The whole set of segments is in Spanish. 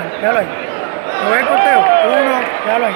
Déjalo ahí. Lo voy corteo. Uno, déjalo ahí.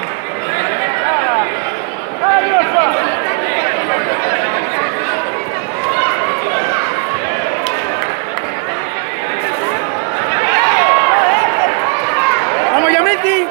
Vamos, Yamiti.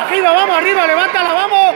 Arriba, vamos, arriba, levántala, vamos.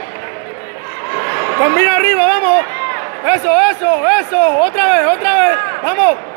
Combina arriba, vamos. Eso, eso, eso. Otra vez, otra vez. Vamos.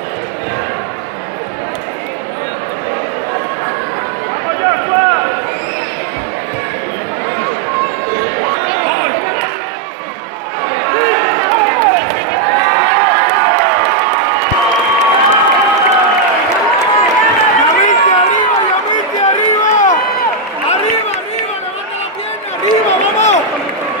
Thank you.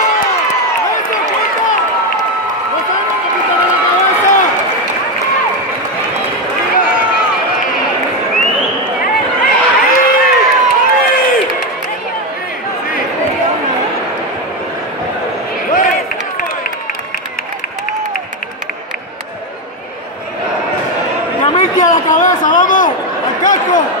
limpia la cabeza, vamos, al casco.